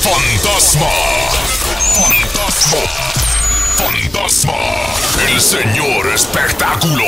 Fantasma. Fantasma. Fantasma. El señor espectáculo.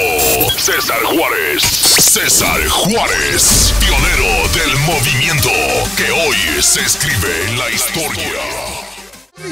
César Juárez. César Juárez. Pionero del movimiento que hoy se escribe en la historia.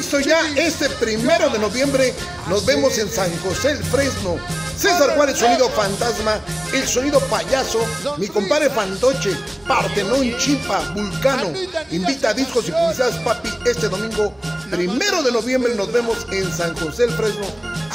Listo ya, este primero de noviembre nos vemos en San José el Fresno. César Juárez, sonido fantasma, el sonido payaso, mi compadre Fantoche, Partenón Chimpa, Vulcano. Invita a discos y publicidades, papi, este domingo, primero de noviembre, nos vemos en San José el Fresno.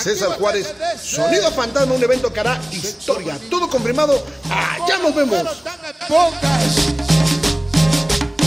César Juárez, sonido fantasma, un evento que hará historia. Todo confirmado, allá nos vemos.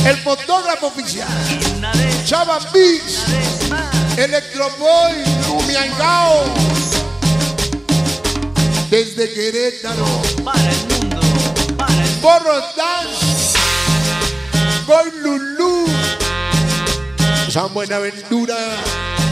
El fotógrafo oficial. Chava Beats. Electroboy. Lumiangao. Desde Querétaro. para el mundo, para el Borros Dance. Goy Lulú. San Buenaventura.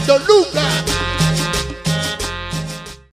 Toluca.